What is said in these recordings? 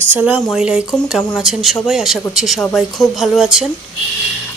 আসসালামু আলাইকুম, কেমন আছেন সবাই? আশা করছি সবাই খুব ভালো আছেন।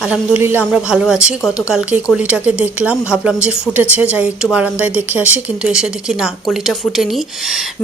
আলহামদুলিল্লাহ, আমরা ভালো আছি। গতকালকে কলিটাকে দেখলাম, ভাবলাম যে ফুটেছে, যাই একটু বারান্দায় দেখে আসি, কিন্তু এসে দেখি না, কলিটা ফুটেনি।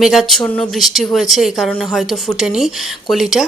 মেঘাচ্ছন্ন বৃষ্টি হয়েছে, এই কারণে হয়তো ফুটেনি কলিটা।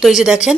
তো এই যে দেখেন,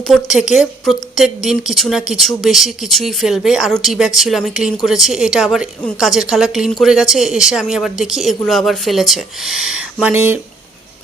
উপর থেকে প্রত্যেক দিন কিছু না কিছু, বেশি কিছুই ফেলবে। আরও টি ব্যাগ ছিল, আমি ক্লিন করেছি। এটা আবার কাজের খালা ক্লিন করে গেছে, এসে আমি আবার দেখি, এগুলো আবার ফেলেছে। মানে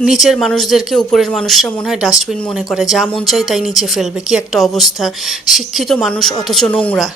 নিচের মানুষদেরকে উপরের মানুষরা মনে হয় ডাস্টবিন মনে করে, যা মন চায় তাই নিচে ফেলবে। কি একটা অবস্থা। শিক্ষিত মানুষ অথচ নোংরা।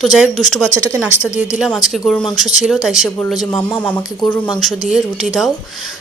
তো যাই হোক, দুষ্টু বাচ্চাটাকে নাস্তা দিয়ে দিলাম। আজকে গরুর মাংস ছিল, তাই সে বলল যে, মাম্মা, মামাকে গরুর মাংস দিয়ে রুটি দাও।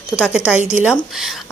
তো তাকে তাই দিলাম।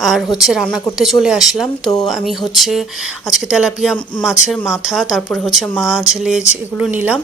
আর হচ্ছে রান্না করতে চলে আসলাম। তো আমি হচ্ছে আজকে তেলাপিয়া মাছের মাথা, তারপরে হচ্ছে মাছ, লেজ এগুলো নিলাম।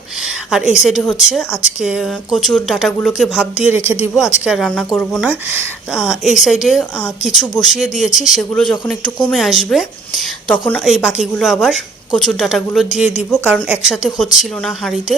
আর এই সাইডে হচ্ছে আজকে কচুর ডাটাগুলোকে ভাপ দিয়ে রেখে দিব। আজকে আর রান্না করব না। এই সাইডে কিছু বসিয়ে দিয়েছি। সেগুলো যখন একটু কমে আসবে, তখন এই বাকিগুলো আবার কচুর ডাটাগুলো দিয়ে দিব, কারণ একসাথে হচ্ছিল না হাঁড়িতে।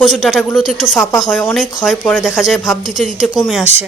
কচুর ডাটাগুলোতে একটু ফাঁপা হয়, অনেক হয়, পরে দেখা যায় ভাব দিতে দিতে কমে আসে।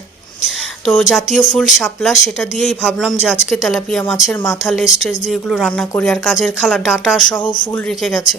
তো জাতীয় ফুল শাপলা, সেটা দিয়েই ভাবলাম যে আজকে তেলাপিয়া মাছের মাথা লেস টেস দিয়ে এগুলো রান্না করি। আর কাজের খালা, ডাটা সহ ফুল রেখে গেছে।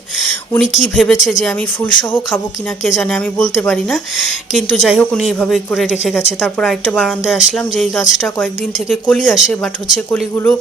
উনি কি ভেবেছে যে আমি ফুল সহ খাব কিনা কে জানে, আমি বলতে পারি না। কিন্তু যাই হোক, উনি এভাবে করে রেখে গেছে। তারপর আরেকটা বারান্দায় আসলাম যে এই গাছটা কয়েকদিন থেকে কলি আসে বাট হচ্ছে কলিগুলো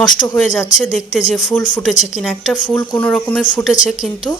নষ্ট হয়ে যাচ্ছে। দেখতে যে ফুল ফুটেছে কিনা, একটা ফুল কোনো রকমে ফুটেছে, কিন্তু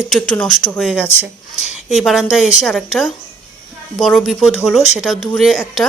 একটু একটু নষ্ট হয়ে গেছে। এই বারান্দায় এসে আরেকটা বড় বিপদ হলো, সেটা দূরে একটা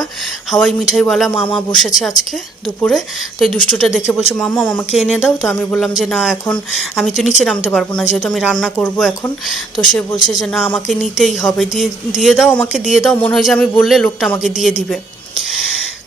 হাওয়াই মিঠাইওয়ালা মামা বসেছে আজকে দুপুরে। তো এই দুষ্টুটা দেখে বলছে মামা মামাকে এনে দাও। তো আমি বললাম যে, না, এখন আমি তো নিচে নামতে পারব না, যেহেতু আমি রান্না করব এখন। তো সে বলছে যে, না, আমাকে নিতেই হবে। দিয়ে দিয়ে দাও আমাকে, দিয়ে দাও। মনে হয় যে আমি বললে লোকটা আমাকে দিয়ে দিবে।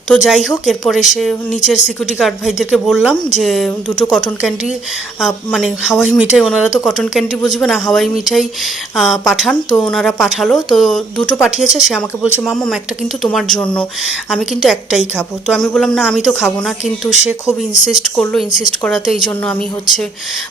তো যাই হোক, এরপরে সে নিচের সিকিউরিটি গার্ড ভাইদেরকে বললাম যে, দুটো কটন ক্যান্ডি মানে হাওয়াই মিঠাই, ওনারা তো কটন ক্যান্ডি বুঝবে না, হাওয়াই মিঠাই পাঠান। তো ওনারা পাঠালো। তো দুটো পাঠিয়েছে, সে আমাকে বলছে মাম্মাম একটা কিন্তু তোমার জন্য, আমি কিন্তু একটাই খাব। তো আমি বললাম, না, আমি তো খাব না। কিন্তু সে খুব ইনসিস্ট করল ইনসিস্ট করাতে এই জন্য আমি হচ্ছে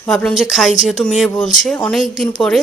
ভাবলাম যে খাই, যেহেতু মেয়ে বলছে। অনেক দিন পরে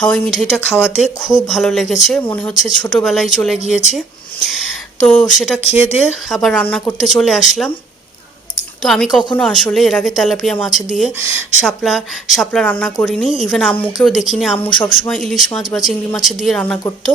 হাওয়াই মিঠাইটা খাওয়াতে খুব ভালো লেগেছে। মনে হচ্ছে ছোটোবেলায় চলে গিয়েছি। তো সেটা খেয়ে দিয়ে আবার রান্না করতে চলে আসলাম। তো আমি কখনো আসলে এর আগে তেলাপিয়া মাছ দিয়ে শাপলা শাপলা রান্না করিনি। ইভেন আম্মুকেও দেখিনি। আম্মু সবসময় ইলিশ মাছ বা চিংড়ি মাছ দিয়ে রান্না করতো।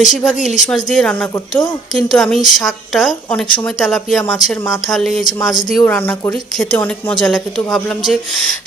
বেশিরভাগই ইলিশ মাছ দিয়ে রান্না করতো। কিন্তু আমি শাকটা অনেক সময় তেলাপিয়া মাছের মাথা, লেজ, মাছ দিয়েও রান্না করি। খেতে অনেক মজা লাগে। তো ভাবলাম যে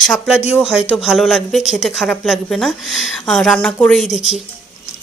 শাপলা দিয়েও হয়তো ভালো লাগবে, খেতে খারাপ লাগবে না। রান্না করেই দেখি।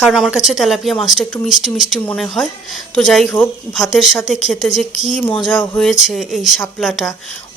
কারণ আমার কাছে তেলাপিয়া মাছটা একটু মিষ্টি মিষ্টি মনে হয়। তো যাই হোক, ভাতের সাথে খেতে যে কি মজা হয়েছে এই শাপলাটা,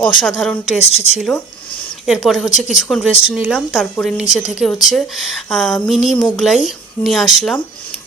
অসাধারণ টেস্ট ছিল। এরপরে হচ্ছে কিছুক্ষণ রেস্ট নিলাম, তারপরে নিচে থেকে হচ্ছে মিনি মোগলাই নিয়ে আসলাম।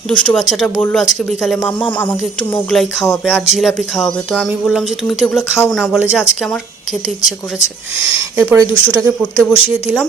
দুষ্টু বাচ্চাটা বলল, আজকে বিকালে মাম্মাম আমাকে একটু মোগলাই খাওয়াবে আর জিলাপি খাওয়াবে। তো আমি বললাম যে, তুমি তো এগুলো খাও না। বলে যে, আজকে আমার খেতে ইচ্ছে করেছে। এরপরে দুষ্টুটাকে পড়তে বসিয়ে দিলাম।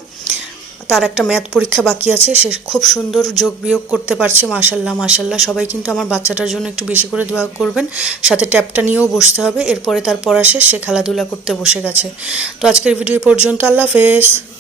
তার একটা ম্যাথ পরীক্ষা বাকি আছে, সে খুব সুন্দর যোগ বিয়োগ করতে পারছে, মাশাল্লাহ মাশাল্লাহ। সবাই কিন্তু আমার বাচ্চাটার জন্য একটু বেশি করে দোয়া করবেন। সাথে ট্যাপটা নিয়েও বসতে হবে। এরপরে তার পড়া শেষ, সে খেলাধুলা করতে বসে গেছে। তো আজকের ভিডিও পর্যন্ত, আল্লাহ হাফেজ।